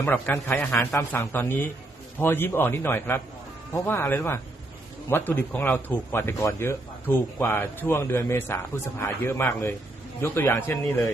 สำหรับการขายอาหารตามสั่งตอนนี้ พอยิ้มออกนิดหน่อยครับ เพราะว่าอะไรรู้ป่ะวัตถุดิบของเราถูกกว่าแต่ก่อนเยอะ ถูกกว่าช่วงเดือนเมษาพฤษภาเยอะมากเลย ยกตัวอย่างเช่นนี้เลย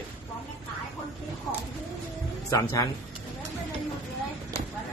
สามชั้น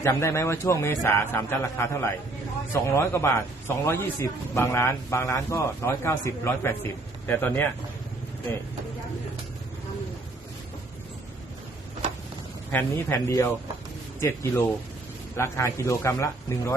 จำได้ไหมว่าช่วงเมษาสามชั้นราคาเท่าไหร่ 200กว่าบาท 220 บางร้าน บางร้านก็ 190 180 แต่ตอนเนี้ยนี่แผ่นนี้แผ่นเดียว 7กิโลราคากิโลกรรัมละ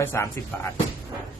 130 บาท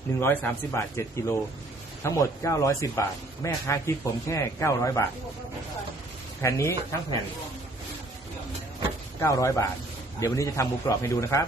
130 บาท 7 กิโล ทั้งหมด 910 บาท แม่ค้าคิดผมแค่ 900 บาท แผ่นนี้ทั้งแผ่น 900 บาท เดี๋ยววันนี้จะทำหมูกรอบให้ดูนะครับ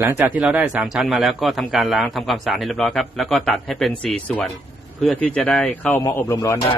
หลังจากที่เราได้ 3 ชั้นมาแล้วก็ทำการล้างทำความสะอาดให้เรียบร้อยครับ แล้วก็ตัดให้เป็น 4 ส่วน เพื่อที่จะได้เข้ามาอบรมร้อนได้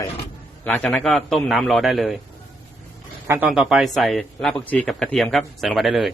หลังจากนั้นก็ต้มน้ำรอได้เลย ขั้นตอนต่อไปใส่รากผักชีกับกระเทียมครับใส่ลงไปได้เลย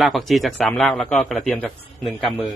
รากผักชีจากสามรากแล้วก็กระเทียมจากหนึ่งกำมือ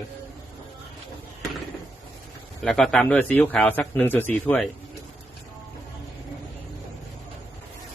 แล้วก็ตามด้วยซีอิ๊วขาวสักหนึ่งส่วนสี่ถ้วย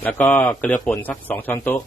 แล้วก็เกลือป่นสักสองช้อนโต๊ะ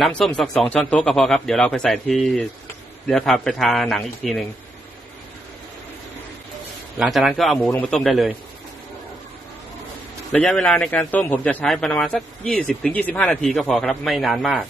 น้ำส้มสักสองช้อนโต๊ะก็พอครับ เดี๋ยวเราไปใส่ที่เดี๋ยวทาไปทาหนังอีกทีหนึ่ง หลังจากนั้นก็เอาหมูลงไปต้มได้เลย ระยะเวลาในการต้มผมจะใช้ประมาณสัก 20-25 นาทีก็พอครับ ไม่นานมาก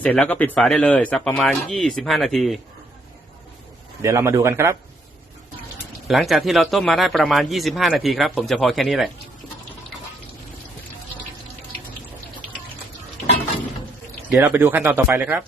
เสร็จแล้วก็ปิดฝาได้เลยสักประมาณ 25 นาที เดี๋ยวเรามาดูกันครับ หลังจากที่เราต้มมาได้ประมาณ 25 นาทีครับ ผมจะพอแค่นี้แหละ เดี๋ยวเราไปดูขั้นตอนต่อไปเลยครับ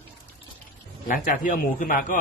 หลังจากที่เอาหมูขึ้นมาก็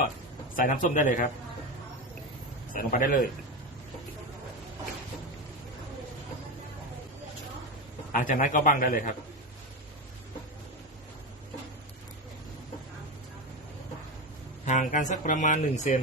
ใส่น้ำส้มได้เลยครับ ใส่ลงไปได้เลย หลังจากนั้นก็บังได้เลยครับ ห่างกันสักประมาณหนึ่งเซน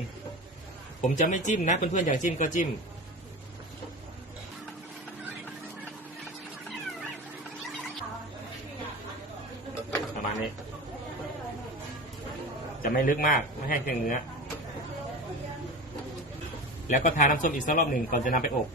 ผมจะไม่จิ้มนะเพื่อนๆอยากจิ้มก็จิ้ม ประมาณนี้ จะไม่ลึกมากไม่แห้งเคียงเนื้อ แล้วก็ทาน้ำส้มอีกสักรอบหนึ่งก่อนจะนำไปอบ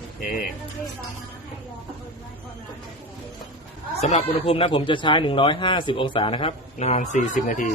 โอเคสำหรับอุณหภูมินะผมจะใช้ 150 องศานะครับ นาน 40 นาที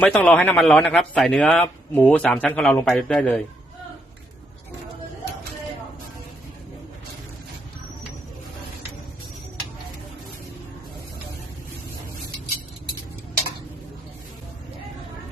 ไม่ต้องรอให้น้ำมันร้อนนะครับ ใส่เนื้อหมูสามชั้นของเราลงไปได้เลย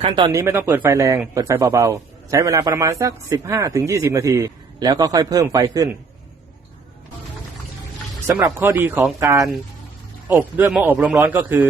ขั้นตอนนี้ไม่ต้องเปิดไฟแรง เปิดไฟเบาๆ ใช้เวลาประมาณสัก 15-20 นาที แล้วก็ค่อยเพิ่มไฟขึ้นสำหรับข้อดีของการอบด้วยหม้ออบลมร้อนก็คือ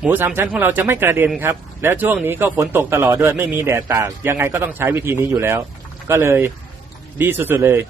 หมูสามชั้นของเราจะไม่กระเด็นครับ แล้วช่วงนี้ก็ฝนตกตลอดด้วยไม่มีแดดตาก ยังไงก็ต้องใช้วิธีนี้อยู่แล้ว ก็เลยดีสุดๆเลย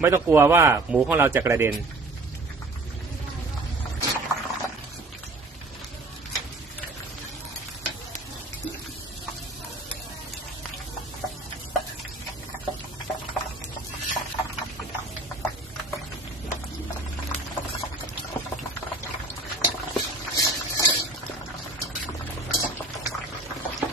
ไม่ต้องกลัวว่าหมูของเราจะกระเด็น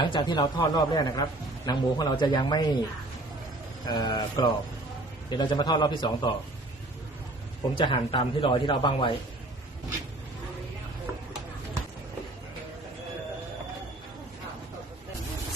ลังจากที่เราทอดรอบแรกนะครับ หนังหมูของเราจะยังไม่กรอบ เดี๋ยวเราจะมาทอดรอบที่สองต่อ ผมจะหั่นตามที่รอยที่เราบังไว้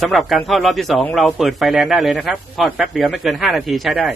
สำหรับการทอดรอบที่สองเราเปิดไฟแรงได้เลยนะครับ ทอดแป๊บเดียวไม่เกิน 5 นาทีใช้ได้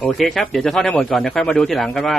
โอเคครับ เดี๋ยวจะทอดให้หมดก่อนเดี๋ยวค่อยมาดูทีหลังกันว่า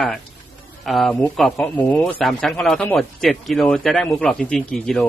หมูกรอบของหมูสามชั้นของเราทั้งหมด7กิโลจะได้หมูกรอบจริง ๆ กี่กิโล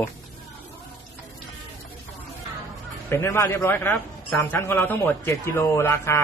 เป็นนั้นว่าเรียบร้อยครับสามชั้นของเราทั้งหมด7กิโลราคา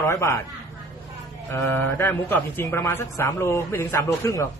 900บาทเอ่อได้หมูกรอบจริง ๆ ประมาณสัก3โลไม่ถึง3โลครึ่งหรอก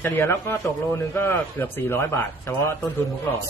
เฉลี่ยแล้วก็ตกโลนึงก็เกือบ 400 บาท เฉพาะต้นทุนหมูกรอบ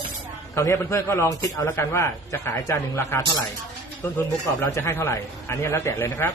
คราวนี้เพื่อนๆก็ลองคิดเอาละกันว่าจะขายจานหนึ่งราคาเท่าไหร่ ต้นทุนหมูกรอบเราจะให้เท่าไหร่ อันนี้แล้วแต่เลยนะครับ